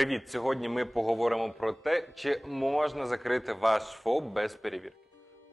Привіт! Сьогодні ми поговоримо про те, чи можна закрити ваш ФОП без перевірки.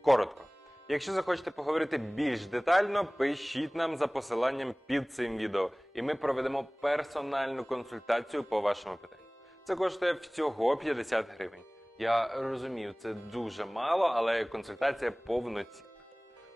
Коротко. Якщо захочете поговорити більш детально, пишіть нам за посиланням під цим відео, і ми проведемо персональну консультацію по вашому питанню. Це коштує всього 50 гривень. Я розумію, це дуже мало, але консультація повноцінна.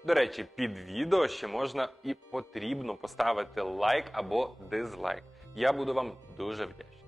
До речі, під відео ще можна і потрібно поставити лайк або дизлайк. Я буду вам дуже вдячний.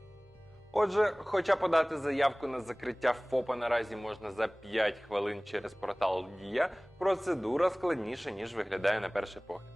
Отже, хоча подати заявку на закриття ФОПа наразі можна за 5 хвилин через портал Дія, процедура складніша, ніж виглядає на перший погляд.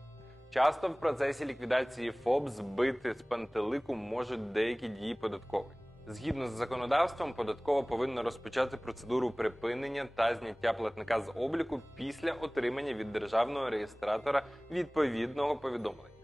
Часто в процесі ліквідації ФОП збити з пантелику можуть деякі дії податкової. Згідно з законодавством, податкова повинна розпочати процедуру припинення та зняття платника з обліку після отримання від державного реєстратора відповідного повідомлення.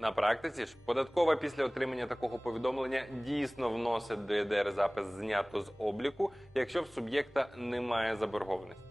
На практиці ж податкова після отримання такого повідомлення дійсно вносить до ЄДР запис знято з обліку, якщо в суб'єкта немає заборгованості.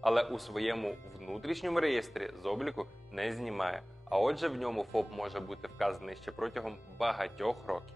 Але у своєму внутрішньому реєстрі з обліку не знімає. А отже, в ньому ФОП може бути вказаний ще протягом багатьох років.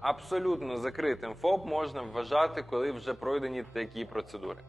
Абсолютно закритим ФОП можна вважати, коли вже пройдені такі процедури.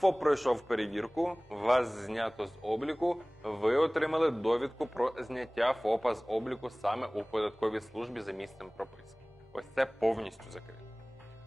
ФОП пройшов перевірку, вас знято з обліку, ви отримали довідку про зняття ФОПа з обліку саме у податковій службі за місцем прописки. Ось це повністю закрито.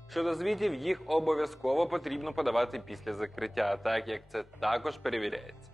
Щодо звітів, їх обов'язково потрібно подавати після закриття, так як це також перевіряється.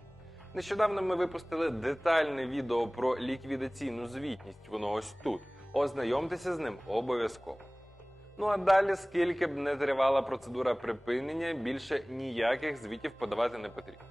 Нещодавно ми випустили детальне відео про ліквідаційну звітність, воно ось тут. Ознайомтеся з ним обов'язково. Ну а далі, скільки б не тривала процедура припинення, більше ніяких звітів подавати не потрібно.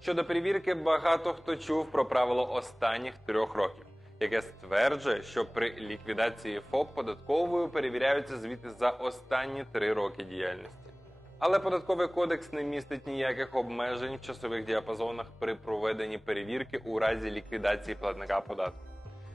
Щодо перевірки, багато хто чув про правило останніх трьох років, яке стверджує, що при ліквідації ФОП податковою перевіряються звіти за останні три роки діяльності. Але податковий кодекс не містить ніяких обмежень в часових діапазонах при проведенні перевірки у разі ліквідації платника податку.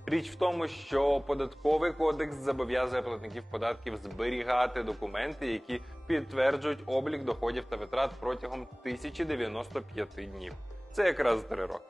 Річ в тому, що податковий кодекс зобов'язує платників податків зберігати документи, які підтверджують облік доходів та витрат протягом 1095 днів. Це якраз 3 роки.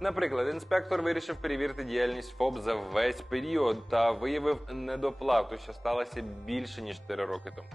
Наприклад, інспектор вирішив перевірити діяльність ФОП за весь період та виявив недоплату, що сталося більше ніж 4 роки тому.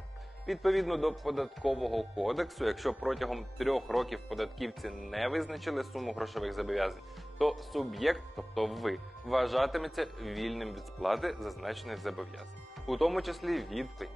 Відповідно до податкового кодексу, якщо протягом трьох років податківці не визначили суму грошових зобов'язань, то суб'єкт, тобто ви, вважатиметься вільним від сплати зазначених зобов'язань, у тому числі від пені.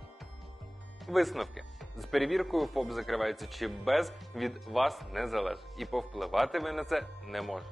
Висновки з перевіркою ФОП закривається чи без від вас не залежить, і повпливати ви на це не можете.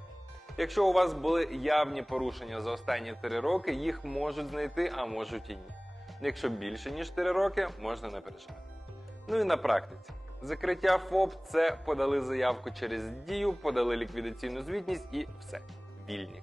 Якщо у вас були явні порушення за останні 3 роки, їх можуть знайти, а можуть і ні. Якщо більше ніж 4 роки, можна не переживати. Ну і на практиці. Закриття ФОП це подали заявку через дію, подали ліквідаційну звітність і все. Вільні.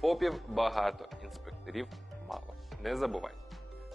ФОПів багато, інспекторів мало. Не забувайте.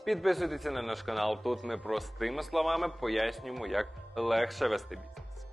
Підписуйтеся на наш канал. Тут ми простими словами пояснюємо, як легше вести бізнес.